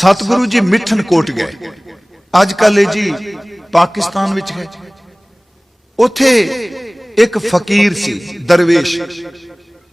ਸਤਿਗੁਰੂ ਜੀ ਮਿੱਠਨ ਕੋਟ ਗਏ। ਅੱਜ ਕੱਲ ਇਹ ਜੀ ਪਾਕਿਸਤਾਨ ਵਿੱਚ ਹੈ। ਉਥੇ ਇੱਕ ਫਕੀਰ ਸੀ, ਦਰਵੇਸ਼।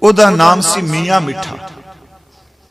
ਉਹਦਾ ਨਾਮ ਸੀ ਮੀਆਂ ਮਿੱਠਾ।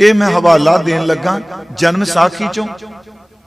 ਇਹ ਮੈਂ ਹਵਾਲਾ ਦੇਣ ਲੱਗਾ ਜਨਮ ਸਾਖੀ ਚੋਂ।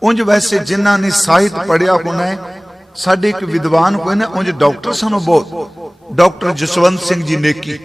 ਉਂਝ ਵੈਸੇ ਜਿਨ੍ਹਾਂ ਨੇ ਸਾਹਿਤ ਪੜਿਆ ਹੋਣਾ ਹੈ, ਸਾਡੇ ਇੱਕ ਵਿਦਵਾਨ ਹੋਏ ਨੇ, ਉਂਝ ਡਾਕਟਰ ਸਨ ਉਹ ਬਹੁਤ। ਡਾਕਟਰ ਜਸਵੰਤ ਸਿੰਘ ਜੀ ਨੇਕੀ।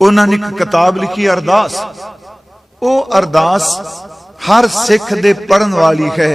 ਉਹਨਾਂ ਨੇ ਇੱਕ ਕਿਤਾਬ ਲਿਖੀ, ਅਰਦਾਸ। ਉਹ ਅਰਦਾਸ ਹਰ ਸਿੱਖ ਦੇ ਪੜਨ ਵਾਲੀ ਹੈ।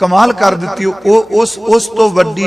ਕਮਾਲ ਕਰ ਦਿੱਤੀ ਉਹ ਉਸ ਉਸ ਤੋਂ ਵੱਡੀ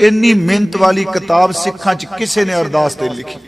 ਇੰਨੀ ਮਿਹਨਤ ਵਾਲੀ ਕਿਤਾਬ ਸਿੱਖਾਂ 'ਚ ਕਿਸੇ ਨੇ ਅਰਦਾਸ ਤੇ ਲਿਖੀ।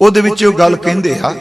ਉਹਦੇ ਵਿੱਚ ਉਹ ਗੱਲ ਕਹਿੰਦੇ ਆ,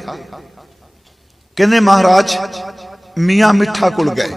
ਕਹਿੰਦੇ ਮਹਾਰਾਜ, ਮੀਆਂ ਮਿੱਠਾ ਕੋਲ ਗਏ।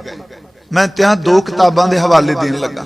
ਮੈਂ ત્યાં ਦੋ ਕਿਤਾਬਾਂ ਦੇ ਹਵਾਲੇ ਦੇਣ ਲੱਗਾ।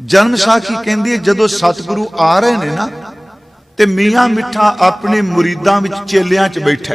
ਜਨਮ ਸਾਖੀ ਕਹਿੰਦੀ ਹੈ, ਜਦੋਂ ਸਤਿਗੁਰੂ ਆ ਰਹੇ ਨੇ ਨਾ, ਤੇ ਮੀਆਂ ਮਿੱਠਾ ਆਪਣੇ ਮੁਰੀਦਾਂ ਵਿੱਚ ਚੇਲਿਆਂ 'ਚ ਬੈਠਾ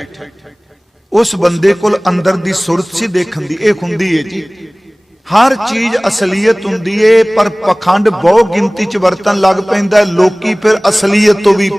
ਉਸ ਬੰਦੇ ਕੋਲ ਅੰਦਰ ਦੀ ਸੁਰਤ ਸੀ ਦੇਖਣ ਦੀ, ਇਹ ਹੁੰਦੀ ਹੈ ਜੀ। ਹਰ ਚੀਜ਼ ਅਸਲੀਅਤ ਹੁੰਦੀ ਏ, ਪਰ ਪਖੰਡ ਬਹੁ ਗਿਣਤੀ 'ਚ ਵਰਤਨ ਲੱਗ ਪੈਂਦਾ ਲੋਕੀ ਫਿਰ ਅਸਲੀਅਤ ਤੋਂ ਵੀ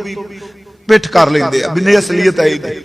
ਪਿੱਠ ਕਰ ਲੈਂਦੇ ਆ, ਵੀ ਨਹੀਂ, ਅਸਲੀਅਤ ਹੈ ਇਹਦੀ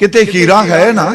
ਕਿਤੇ ਹੀਰਾ ਹੈ ਨਾ,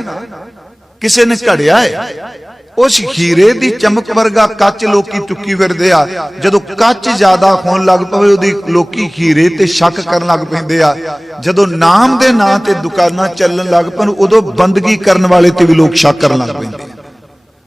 ਕਿਸੇ ਨੇ ਘੜਿਆ ਹੈ ਉਸ ਹੀਰੇ ਦੀ ਚਮਕ ਵਰਗਾ ਕੱਚ ਲੋਕੀ ਚੁੱਕੀ ਫਿਰਦੇ ਆ। ਜਦੋਂ ਕੱਚ ਜ਼ਿਆਦਾ ਹੋਣ ਲੱਗ ਪਵੇ, ਉਹਦੀ ਲੋਕੀ ਹੀਰੇ ਤੇ ਸ਼ੱਕ ਕਰਨ ਲੱਗ ਪੈਂਦੇ ਆ। ਜਦੋਂ ਨਾਮ ਦੇ ਨਾਂ ਤੇ ਦੁਕਾਨਾਂ ਚੱਲਣ ਲੱਗ ਪਣ, ਉਦੋਂ ਬੰਦਗੀ ਕਰਨ ਵਾਲੇ ਤੇ ਵੀ ਲੋਕ ਸ਼ੱਕ ਕਰਨ ਲੱਗ ਪੈਂਦੇ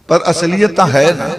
ਪਰ ਅਸਲੀਅਤ ਤਾਂ ਹੈ ਨਾ।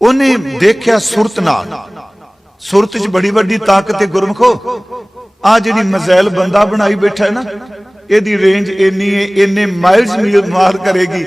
ਉਹਨੇ ਦੇਖਿਆ ਸੁਰਤ ਨਾਲ। ਸੁਰਤ 'ਚ ਬੜੀ ਵੱਡੀ ਤਾਕਤ ਹੈ ਗੁਰਮਖੋ। ਆ ਜਿਹੜੀ ਮਜ਼ੈਲ ਬੰਦਾ ਬਣਾਈ ਬੈਠਾ ਹੈ ਨਾ, ਇਹਦੀ ਰੇਂਜ ਇੰਨੀ ਹੈ, ਇੰਨੇ ਮਾਈਲਸ ਮੀਲ ਮਾਰ ਕਰੇਗੀ।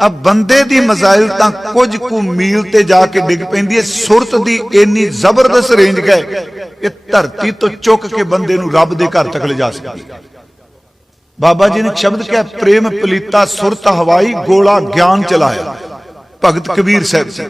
ਆ ਬੰਦੇ ਦੀ ਮਜ਼ਾਇਲ ਤਾਂ ਕੁਝ ਕੁ ਮੀਲ ਤੇ ਜਾ ਕੇ ਡਿੱਗ ਪੈਂਦੀ ਹੈ ਸੁਰਤ ਦੀ ਇੰਨੀ ਜ਼ਬਰਦਸਤ ਰੇਂਜ ਹੈ ਇਹ ਧਰਤੀ ਤੋਂ ਚੁੱਕ ਕੇ ਬੰਦੇ ਨੂੰ ਰੱਬ ਦੇ ਘਰ ਤੱਕ ਲਿਜਾ ਸਕਦੀ ਹੈ। ਬਾਬਾ ਜੀ ਨੇ ਸ਼ਬਦ ਕਿਹਾ, ਪ੍ਰੇਮ ਪਲੀਤਾ ਸੁਰਤ ਹਵਾਈ ਗੋਲਾ ਗਿਆਨ ਚਲਾਇਆ। ਭਗਤ ਕਬੀਰ ਸਾਹਿਬ ਜੀ,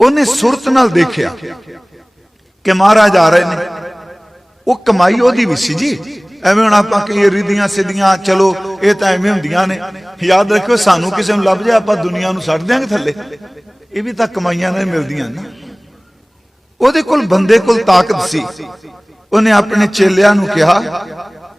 ਉਹਨੇ ਸੁਰਤ ਨਾਲ ਦੇਖਿਆ ਕਿ ਮਹਾਰਾਜ ਆ ਰਹੇ ਨੇ। ਉਹ ਕਮਾਈ ਉਹਦੀ ਵੀ ਸੀ ਜੀ। ਐਵੇਂ ਹੁਣ ਆਪਾਂ ਕਹੀਏ ਰਿਧੀਆਂ ਸਿੱਧੀਆਂ, ਚਲੋ, ਇਹ ਤਾਂ ਐਵੇਂ ਹੁੰਦੀਆਂ ਨੇ। ਯਾਦ ਰੱਖਿਓ, ਸਾਨੂੰ ਕਿਸੇ ਨੂੰ ਲੱਭ ਜਾ ਆਪਾਂ ਦੁਨੀਆ ਨੂੰ ਛੱਡ ਦਿਆਂਗੇ ਥੱਲੇ। ਇਹ ਵੀ ਤਾਂ ਕਮਾਈਆਂ ਨਾਲ ਮਿਲਦੀਆਂ ਨਾ ਉਹਦੇ ਕੋਲ ਬੰਦੇ ਕੋਲ ਤਾਕਤ ਸੀ। ਉਹਨੇ ਆਪਣੇ ਚੇਲਿਆਂ ਨੂੰ ਕਿਹਾ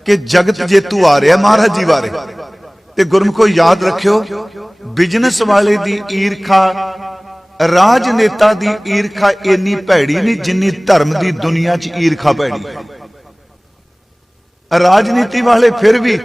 ਕਿ ਜਗਤ ਜੇਤੂ ਆ ਰਿਹਾ ਮਹਾਰਾਜ ਜੀ ਬਾਰੇ, ਤੇ ਗੁਰਮਖੋ ਯਾਦ ਰੱਖਿਓ, ਬਿਜ਼ਨਸ ਵਾਲੇ ਦੀ ਈਰਖਾ, ਰਾਜਨੇਤਾ ਦੀ ਈਰਖਾ ਇੰਨੀ ਭੈੜੀ ਨਹੀਂ ਜਿੰਨੀ ਧਰਮ ਦੀ ਦੁਨੀਆ 'ਚ ਈਰਖਾ ਭੈੜੀ। ਰਾਜਨੀਤੀ ਵਾਲੇ ਫਿਰ ਵੀ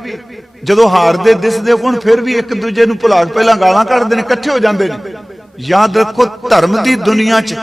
ਜਦੋਂ ਹਾਰਦੇ ਦਿਸਦੇ ਕੋਣ ਫਿਰ ਵੀ ਇੱਕ ਦੂਜੇ ਨੂੰ ਭੁਲਾ ਕੇ ਪਹਿਲਾਂ ਗਾਲਾਂ ਕੱਢਦੇ ਨੇ, ਇਕੱਠੇ ਹੋ ਜਾਂਦੇ ਨੇ। ਯਾਦ ਰੱਖੋ, ਧਰਮ ਦੀ ਦੁਨੀਆ 'ਚ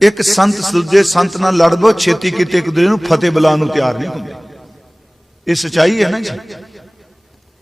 ਇੱਕ ਸੰਤ ਦੂਜੇ ਸੰਤ ਨਾਲ ਲੜ ਛੇਤੀ ਕਿਤੇ ਇੱਕ ਦੂਜੇ ਨੂੰ ਫਤਿਹ ਬੁਲਾਉਣ ਨੂੰ ਤਿਆਰ ਨਹੀਂ ਹੁੰਦੇ। ਇਹ ਸਚਾਈ ਹੈ ਨਾ ਜੀ।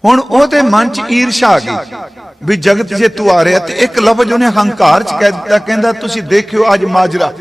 ਹੁਣ ਉਹਦੇ ਮਨ 'ਚ ਈਰਸ਼ਾ ਆ ਗਈ ਵੀ ਜਗਤ ਜੇ ਤੂੰ ਆ ਰਿਹਾ ਤੇ ਇੱਕ ਲਫ਼ਜ਼ ਉਹਨੇ ਹੰਕਾਰ 'ਚ ਕਹਿ ਦਿੱਤਾ, ਕਹਿੰਦਾ, ਤੁਸੀਂ ਦੇਖਿਓ ਅੱਜ ਮਾਜਰਾ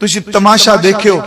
ਤੁਸੀਂ ਤਮਾਸ਼ਾ ਦੇਖਿਓ,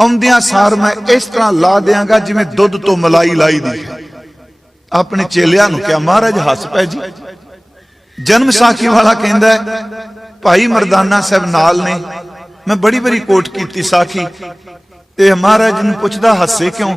ਆਉਂਦਿਆਂ ਸਾਰ ਮੈਂ ਇਸ ਤਰ੍ਹਾਂ ਲਾ ਦਿਆਂਗਾ ਜਿਵੇਂ ਦੁੱਧ ਤੋਂ ਮਲਾਈ ਲਾਈ ਦੀ ਆਪਣੇ ਚੇਲਿਆਂ ਨੂੰ ਕਿਹਾ, ਮਹਾਰਾਜ, ਹੱਸ ਪੈ ਜੀ। ਜਨਮ ਸਾਖੀ ਵਾਲਾ ਕਹਿੰਦਾ ਭਾਈ ਮਰਦਾਨਾ ਸਾਹਿਬ ਨਾਲ ਨੇ। ਮੈਂ ਬੜੀ ਬੜੀ ਕੋਟ ਕੀਤੀ ਸਾਖੀ। ਤੇ ਮਹਾਰਾਜ ਨੂੰ ਪੁੱਛਦਾ, ਹੱਸੇ ਕਿਉਂ?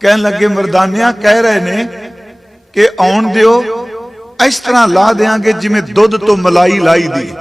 ਕਹਿਣ ਲੱਗੇ, ਮਰਦਾਨਿਆਂ ਕਹਿ ਰਹੇ ਨੇ ਕਿ ਆਉਣ ਦਿਓ, ਇਸ ਤਰ੍ਹਾਂ ਲਾ ਦੇਾਂਗੇ ਜਿਵੇਂ ਦੁੱਧ ਤੋਂ ਮਲਾਈ ਲਾਈ ਦੀ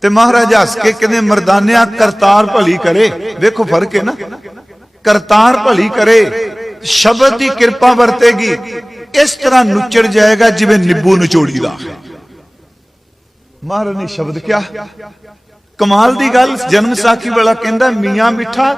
ਤੇ ਮਹਾਰਾਜ ਹੱਸ ਕੇ ਕਹਿੰਦੇ, ਮਰਦਾਨਿਆਂ, ਕਰਤਾਰ ਭਲੀ ਕਰੇ। ਵੇਖੋ ਫ਼ਰਕ ਹੈ ਨਾ। ਕਰਤਾਰ ਭਲੀ ਕਰੇ, ਸ਼ਬਦ ਦੀ ਕਿਰਪਾ ਵਰਤੇਗੀ। ਇਸ ਤਰ੍ਹਾਂ ਨੁਚੜ ਜਾਏਗਾ ਜਿਵੇਂ ਨਿੰਬੂ ਨਚੋੜੀ ਦਾ। ਮਹਾਰਾਜ ਨੇ ਸ਼ਬਦ ਕਿਹਾ। ਕਮਾਲ ਦੀ ਗੱਲ, ਜਨਮ ਸਾਖੀ ਵਾਲਾ ਕਹਿੰਦਾ, ਮੀਆਂ ਮਿੱਠਾ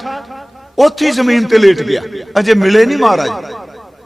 ਉੱਥੇ ਜ਼ਮੀਨ ਤੇ ਲੇਟ ਗਿਆ। ਅਜੇ ਮਿਲੇ ਨਹੀਂ ਮਹਾਰਾਜ।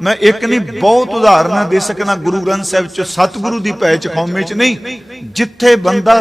ਮੈਂ ਇੱਕ ਨਹੀਂ, ਬਹੁਤ ਉਦਾਹਰਨਾਂ ਦੇ ਸਕਣਾ ਗੁਰੂ ਗ੍ਰੰਥ ਸਾਹਿਬ ਚ ਸਤਿਗੁਰੂ ਦੀ ਪਹਿਚ ਕੌਮੇ ਚ ਨਹੀਂ। ਜਿੱਥੇ ਬੰਦਾ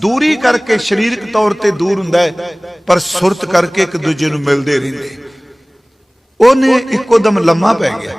ਦੂਰੀ ਕਰਕੇ ਸਰੀਰਕ ਤੌਰ ਤੇ ਦੂਰ ਹੁੰਦਾ ਹੈ, ਪਰ ਸੁਰਤ ਕਰਕੇ ਇੱਕ ਦੂਜੇ ਨੂੰ ਮਿਲਦੇ ਰਹਿੰਦੇ। ਉਹਨੇ ਇੱਕੋ ਦਮ ਲੰਮਾ ਪੈ ਗਿਆ।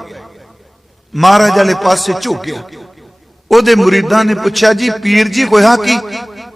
ਮਹਾਰਾਜ ਵਾਲੇ ਪਾਸੇ ਝੁਕ ਗਿਆ। ਉਹਦੇ ਮੁਰੀਦਾਂ ਨੇ ਪੁੱਛਿਆ, ਜੀ, ਪੀਰ ਜੀ, ਹੋਇਆ ਕੀ?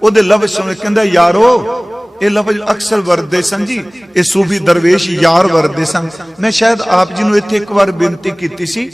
ਉਹਦੇ ਲਫ਼ਜ਼ ਸੁਣ ਕੇ ਕਹਿੰਦਾ, ਯਾਰੋ ਇਹ ਲਫ਼ਜ਼ ਅਕਸਰ ਵਰਦੇ ਸਨ ਜੀ। ਇਹ ਸੂਫੀ ਦਰਵੇਸ਼ ਯਾਰ ਵਰਦੇ ਸਨ। ਮੈਂ ਸ਼ਾਇਦ ਆਪ ਜੀ ਨੂੰ ਇੱਥੇ ਇੱਕ ਵਾਰ ਬੇਨਤੀ ਕੀਤੀ ਸੀ।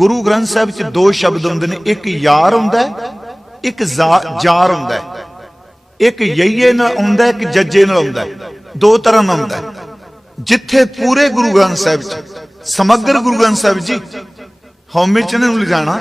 ਗੁਰੂ ਗ੍ਰੰਥ ਸਾਹਿਬ 'ਚ ਦੋ ਸ਼ਬਦ ਹੁੰਦੇ ਨੇ। ਇੱਕ ਯਾਰ ਹੁੰਦਾ ਇੱਕ ਜਾਰ ਹੁੰਦਾ ਇੱਕ ਯਈਏ ਨਾਲ ਆਉਂਦਾ ਇੱਕ ਜੱਜੇ ਨਾਲ ਆਉਂਦਾ ਦੋ ਤਰ੍ਹਾਂ ਨਾਲ ਆਉਂਦਾ ਜਿੱਥੇ ਪੂਰੇ ਗੁਰੂ ਗ੍ਰੰਥ ਸਾਹਿਬ 'ਚ, ਸਮਗਰ ਗੁਰੂ ਗ੍ਰੰਥ ਸਾਹਿਬ ਜੀ ਹਉਮੈ ਚ ਨੂੰ ਲਿਜਾਣਾ,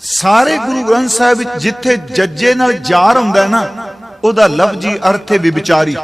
ਸਾਰੇ ਗੁਰੂ ਗ੍ਰੰਥ ਸਾਹਿਬ ਵਿੱਚ ਜਿੱਥੇ ਜੱਜੇ ਨਾਲ ਜਾਰ ਹੁੰਦਾ ਹੈ ਨਾ ਉਹਦਾ ਲਫ਼ਜ਼ੀ ਅਰਥ ਹੈ ਵਿਚਾਰੀ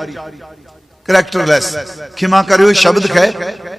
ਕਰੈਕਟਰਲੈਸ ਖਿਮਾ ਕਰਿਓ ਸ਼ਬਦ ਹੈ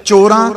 ਚੋਰਾਂ,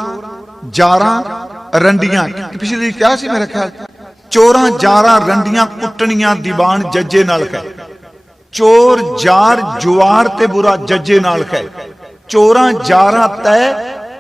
ਜਾਰਾਂ, ਰੰਡੀਆਂ। ਪਿਛਲੀ ਕਿਹਾ ਸੀ ਮੇਰੇ ਖਿਆਲ ਚੋਰਾਂ, ਜਾਰਾਂ, ਰੰਡੀਆਂ, ਕੁੱਟਣੀਆਂ, ਦੀਵਾਨ, ਜੱਜੇ ਨਾਲ ਹੈ ਚੋਰ, ਜਾਰ, ਜੁਆਰ ਤੇ ਬੁਰਾ ਜੱਜੇ ਨਾਲ ਹੈ ਚੋਰਾਂ, ਜਾਰਾਂ, ਤੈ,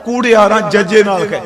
ਕੂੜਿਆਰਾਂ, ਜੱਜੇ ਨਾਲ ਹੈ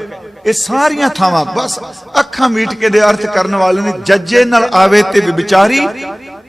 ਇਹ ਸਾਰੀਆਂ ਥਾਵਾਂ ਬਸ ਅੱਖਾਂ ਮੀਟ ਕੇ ਦੇ ਅਰਥ ਕਰਨ ਵਾਲੇ ਨੇ। ਜੱਜੇ ਨਾਲ ਆਵੇ ਤੇ ਵਿਚਾਰੀ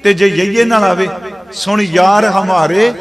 ਤੇ ਜੇ ਯਈਏ ਨਾਲ ਆਵੇ ਸੁਣ ਯਾਰ ਹਮਾਰੇ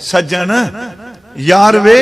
ਸੱਜਣ, ਯਾਰ ਵੇ,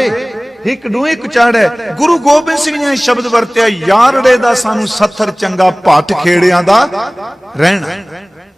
ਇੱਕ ਡੂਏ ਕੁਚਾੜੈ ਗੁਰੂ ਗੋਬਿੰਦ ਸਿੰਘ ਜੀ ਨੇ ਸ਼ਬਦ ਵਰਤਿਆ, ਯਾਰੜੇ ਦਾ ਸਾਨੂੰ ਸੱਥਰ ਚੰਗਾ ਭੱਟ ਖੇੜਿਆਂ ਦਾ ਰਹਿਣਾ।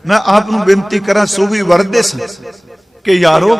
ਮੈਂ ਆਪ ਨੂੰ ਬੇਨਤੀ ਕਰਾਂ ਸੂਬੀ ਵਰਦੇ ਸਨ ਕਿ ਯਾਰੋ,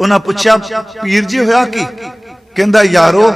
ਉਹਨਾਂ ਪੁੱਛਿਆ, ਪੀਰ ਜੀ ਹੋਇਆ ਕੀ? ਕਹਿੰਦਾ, ਯਾਰੋ,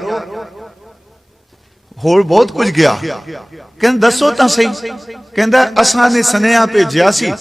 ਹੋਰ ਬਹੁਤ ਕੁਝ ਗਿਆ। ਕਹਿੰਦਾ, ਦੱਸੋ ਤਾਂ ਸਹੀ। ਕਹਿੰਦਾ, ਅਸਾਂ ਨੇ ਸੁਨੇਹਾ ਭੇਜਿਆ ਸੀ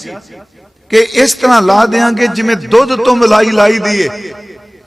ਕਿ ਇਸ ਤਰ੍ਹਾਂ ਲਾ ਦੇਾਂਗੇ ਜਿਵੇਂ ਦੁੱਧ ਤੋਂ ਮਲਾਈ ਲਾਈ ਦੀਏ।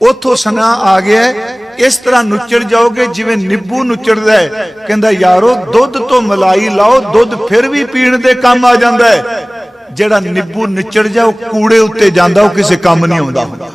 ਉਥੋਂ ਸੁਨਾ ਆ ਗਿਆ, ਇਸ ਤਰ੍ਹਾਂ ਨੁੱਚੜ ਜਾਓਗੇ ਜਿਵੇਂ ਨਿੱਬੂ ਨੁੱਚੜਦਾ ਹੈ। ਕਹਿੰਦਾ, ਯਾਰੋ, ਦੁੱਧ ਤੋਂ ਮਲਾਈ ਲਾਓ, ਦੁੱਧ ਫਿਰ ਵੀ ਪੀਣ ਦੇ ਕੰਮ ਆ ਜਾਂਦਾ ਹੈ। ਜਿਹੜਾ ਨਿੱਬੂ ਨੁੱਚੜ ਜਾ, ਉਹ ਕੂੜੇ ਉੱਤੇ ਜਾਂਦਾ, ਉਹ ਕਿਸੇ ਕੰਮ ਨਹੀਂ ਆਉਂਦਾ ਹੁੰਦਾ।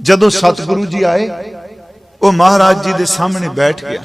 ਜਦੋਂ ਸਤਿਗੁਰੂ ਜੀ ਆਏ, ਉਹ ਮਹਾਰਾਜ ਜੀ ਦੇ ਸਾਹਮਣੇ ਬੈਠ ਗਿਆ।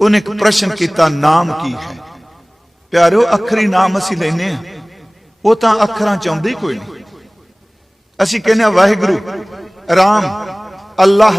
ਉਹਨੇ ਇੱਕ ਪ੍ਰਸ਼ਨ ਕੀਤਾ, ਨਾਮ ਕੀ ਹੈ? ਪਿਆਰਿਓ, ਅੱਖਰੀ ਨਾਮ ਅਸੀਂ ਲੈਨੇ ਆ ਉਹ ਤਾਂ ਅੱਖਰਾਂ ਚ ਆਉਂਦੇ ਕੋਈ ਨਹੀਂ। ਅਸੀਂ ਕਹਿੰਦੇ ਆ ਵਾਹਿਗੁਰੂ, ਰਾਮ, ਅੱਲਾਹ,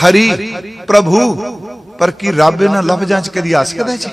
ਹਰੀ, ਪ੍ਰਭੂ, ਪਰ ਕੀ ਰੱਬ ਇਹਨਾਂ ਲਫ਼ਜ਼ਾਂ ਚ ਕਦੀ ਆ ਸਕਦਾ ਜੀ?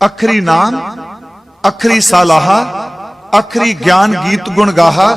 ਅੱਖਰੀ ਨਾਮ, ਅੱਖਰੀ ਸਾਲਾਹਾ, ਅੱਖਰੀ ਗਿਆਨ ਗੀਤ ਗੁਣ ਗਾਹਾ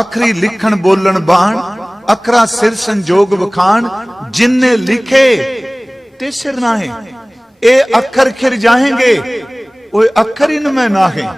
ਅੱਖਰੀ ਲਿਖਣ ਬੋਲਣ ਬਾਣ, ਅੱਖਰਾਂ ਸਿਰ ਸੰਜੋਗ ਵਖਾਣ ਜਿਨਨੇ ਲਿਖੇ ਤੇ ਸਿਰ ਨਾਹੇ। ਇਹ ਅੱਖਰ ਖਿਰ ਜਾਹੇਂਗੇ, ਓਏ ਅੱਖਰ ਇਨ ਮੈਂ ਨਾਹੇ।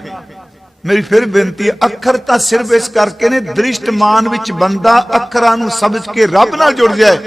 ਮੇਰੀ ਫਿਰ ਬੇਨਤੀ ਹੈ, ਅੱਖਰ ਤਾਂ ਸਿਰਫ ਇਸ ਕਰਕੇ ਨੇ, ਦ੍ਰਿਸ਼ਟਮਾਨ ਵਿੱਚ ਬੰਦਾ ਅੱਖਰਾਂ ਨੂੰ ਸਮਝ ਕੇ ਰੱਬ ਨਾਲ ਜੁੜ ਜਾਏ।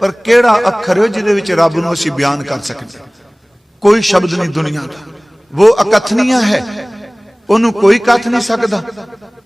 ਪਰ ਕਿਹੜਾ ਅੱਖਰ ਹੈ ਜਿਹਦੇ ਵਿੱਚ ਰੱਬ ਨੂੰ ਅਸੀਂ ਬਿਆਨ ਕਰ ਸਕਦੇ ਕੋਈ ਸ਼ਬਦ ਨਹੀਂ ਦੁਨੀਆ ਦਾ। ਉਹ ਅਕਥਨੀਆ ਹੈ। ਉਹਨੂੰ ਕੋਈ ਕਥ ਨਹੀਂ ਸਕਦਾ।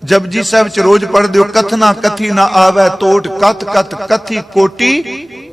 ਜਪਜੀ ਸਾਹਿਬ ਚ ਰੋਜ਼ ਪੜ੍ਹਦੇ ਹੋ ਕਥਨਾ ਕਥੀ ਨਾ ਆਵੇ ਤੋਟ ਕਤ ਕਤ ਕਥੀ, ਕੋਟੀ,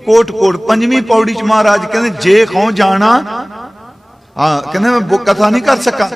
ਕੋਟ ਕੋਟ, ਪੰਜਵੀਂ ਪੌੜੀ ਚ ਮਹਾਰਾਜ ਕਹਿੰਦੇ, ਜੇ ਖੋ ਜਾਣਾ, ਹਾਂ, ਕਹਿੰਦੇ ਮੈਂ ਕਥਾ ਨਹੀਂ ਕਰ ਸਕਾਂ।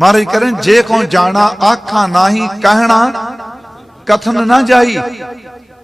ਮਹਾਰਾਜ ਕਰਨ, ਜੇ ਕੋ ਜਾਣਾ, ਆਖਾਂ ਨਾਹੀ, ਕਹਿਣਾ ਕਥਨ ਨਾ ਜਾਈ।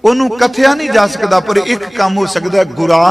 ਉਹਨੂੰ ਕਥਿਆ ਨਹੀਂ ਜਾ ਸਕਦਾ, ਪਰ ਇੱਕ ਕੰਮ ਹੋ ਸਕਦਾ, ਗੁਰਾ।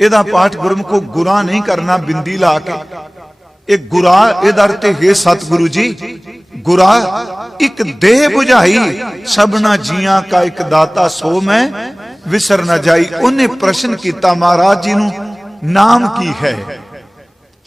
ਇਹਦਾ ਪਾਠ ਗੁਰਮੁਖੋ ਗੁਰਾ ਨਹੀਂ ਕਰਨਾ, ਬਿੰਦੀ ਲਾ ਕੇ। ਇਹ ਗੁਰਾ ਇਹਦਾ ਅਰਥ ਹੈ ਸਤਿਗੁਰੂ ਜੀ। ਗੁਰਾ, ਇੱਕ ਦੇਹ 부ਝਾਈ ਸਭਨਾ ਜੀਆਂ ਕਾ ਇੱਕ ਦਾਤਾ ਸੋ ਮੈਂ, ਵਿਸਰ ਨਾ ਜਾਈ। ਉਹਨੇ ਪ੍ਰਸ਼ਨ ਕੀਤਾ ਮਹਾਰਾਜ ਜੀ ਨੂੰ, ਨਾਮ ਕੀ ਹੈ?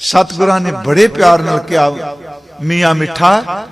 ਸਤਿਗੁਰਾਂ ਨੇ ਬੜੇ ਪਿਆਰ ਨਾਲ ਕਿਹਾ, ਮੀਆਂ ਮਿੱਠਾ,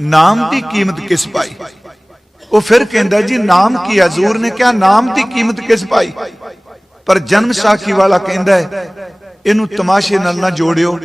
ਨਾਮ ਦੀ ਕੀਮਤ ਕਿਸ ਪਾਈ? ਉਹ ਫਿਰ ਕਹਿੰਦਾ, ਜੀ, ਨਾਮ ਕੀ ਹਜ਼ੂਰ ਨੇ ਕਿਹਾ, ਨਾਮ ਦੀ ਕੀਮਤ ਕਿਸ ਪਾਈ? ਪਰ ਜਨਮ ਸਾਖੀ ਵਾਲਾ ਕਹਿੰਦਾ ਹੈ, ਇਹਨੂੰ ਤਮਾਸ਼ੇ ਨਾਲ ਨਾ ਜੋੜਿਓ,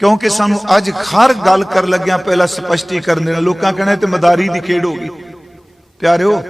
ਕਿਉਂਕਿ ਸਾਨੂੰ ਅੱਜ ਹਰ ਗੱਲ ਕਰ ਲੱਗਿਆ ਪਹਿਲਾਂ ਸਪਸ਼ਟੀਕਰਨ ਦੇਣਾ, ਲੋਕਾਂ ਕਹਿੰਦੇ ਤੇ ਮਦਾਰੀ ਦੀ ਖੇਡ ਹੋ ਗਈ। ਪਿਆਰਿਓ,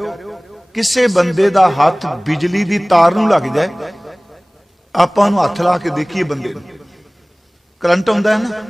ਕਿਸੇ ਬੰਦੇ ਦਾ ਹੱਥ ਬਿਜਲੀ ਦੀ ਤਾਰ ਨੂੰ ਲੱਗ ਜਾਏ, ਆਪਾਂ ਨੂੰ ਹੱਥ ਲਾ ਕੇ ਦੇਖੀਏ ਬੰਦੇ ਨੂੰ। ਕਰੰਟ ਆਉਂਦਾ ਹੈ ਨਾ,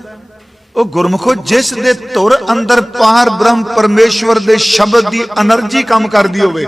ਉਹ ਗੁਰਮਖੋ ਜਿਸ ਦੇ ਧੁਰ ਅੰਦਰ ਪਾਰ ਬ੍ਰਹਮ ਪਰਮੇਸ਼ਵਰ ਦੇ ਸ਼ਬਦ ਦੀ એનર્ਜੀ ਕੰਮ ਕਰਦੀ ਹੋਵੇ,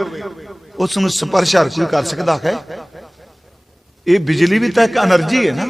ਉਸ ਨੂੰ ਸਪਰਸ਼ ਹਰ ਕੋਈ ਕਰ ਸਕਦਾ ਹੈ। ਇਹ ਬਿਜਲੀ ਵੀ ਤਾਂ ਇੱਕ એનર્ਜੀ ਹੈ ਨਾ।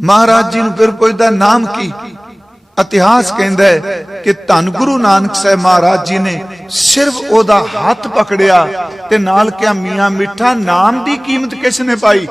ਮਹਾਰਾਜ ਜੀ ਨੂੰ ਫਿਰ ਪੁੱਛਦਾ, ਨਾਮ ਕੀ? ਇਤਿਹਾਸ ਕਹਿੰਦਾ ਹੈ ਕਿ ਧੰਨ ਗੁਰੂ ਨਾਨਕ ਸਾਹਿਬ ਮਹਾਰਾਜ ਜੀ ਨੇ ਸਿਰਫ ਉਹਦਾ ਹੱਥ ਪਕੜਿਆ ਤੇ ਨਾਲ ਕਿਹਾ, ਮੀਆਂ ਮਿੱਠਾ ਨਾਮ ਦੀ ਕੀਮਤ ਕਿਸ ਨੇ ਪਾਈ?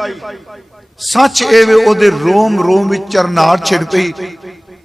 ਸੱਚ ਇਹ ਉਹਦੇ ਰੋਮ ਰੋਮ ਵਿੱਚ ਚਰਨਾਰ ਛਿੜ ਪਈ।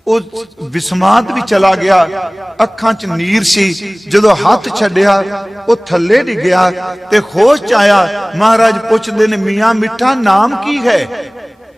ਉਹ ਵਿਸਮਾਦ ਵੀ ਚਲਾ ਗਿਆ। ਅੱਖਾਂ 'ਚ ਨੀਰ ਸੀ। ਜਦੋਂ ਹੱਥ ਛੱਡਿਆ, ਉਹ ਥੱਲੇ ਡਿੱਗਿਆ ਤੇ ਹੋਸ਼ 'ਚ ਆਇਆ, ਮਹਾਰਾਜ, ਪੁੱਛਦੇ ਨੇ, ਮੀਆਂ ਮਿੱਠਾ ਨਾਮ ਕੀ ਹੈ?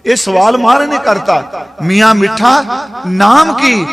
ਇਹ ਸਵਾਲ ਮਹਾਰਾਜ ਨੇ ਕਰਤਾ। ਮੀਆਂ ਮਿੱਠਾ ਨਾਮ ਕੀ?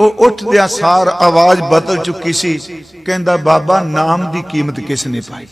ਉਹ ਉੱਠਦਿਆਂ ਸਾਰ ਆਵਾਜ਼ ਬਦਲ ਚੁੱਕੀ ਸੀ। ਕਹਿੰਦਾ, ਬਾਬਾ, ਨਾਮ ਦੀ ਕੀਮਤ ਕਿਸ ਨੇ ਪਾਈ?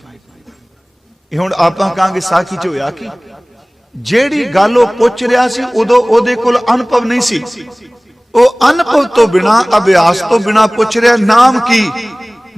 ਇਹ ਹੁਣ ਆਪਾਂ ਕਹਾਂਗੇ, ਸਾਖੀ 'ਚ ਹੋਇਆ ਕੀ? ਜਿਹੜੀ ਗੱਲ ਉਹ ਪੁੱਛ ਰਿਹਾ ਸੀ, ਉਦੋਂ ਉਹਦੇ ਕੋਲ ਅਨੁਭਵ ਨਹੀਂ ਸੀ। ਉਹ ਅਨੁਭਵ ਤੋਂ ਬਿਨਾ, ਅਭਿਆਸ ਤੋਂ ਬਿਨਾ ਪੁੱਛ ਰਿਹਾ, ਨਾਮ ਕੀ?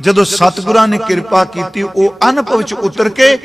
ਜਦੋਂ ਸਤਿਗੁਰਾਂ ਨੇ ਕਿਰਪਾ ਕੀਤੀ, ਉਹ ਅਨੁਭਵ ਚ ਉਤਰ ਕੇ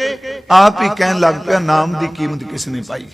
ਆਪ ਹੀ ਕਹਿਣ ਲੱਗ ਪਿਆ, ਨਾਮ ਦੀ ਕੀਮਤ ਕਿਸ ਨੇ ਪਾਈ।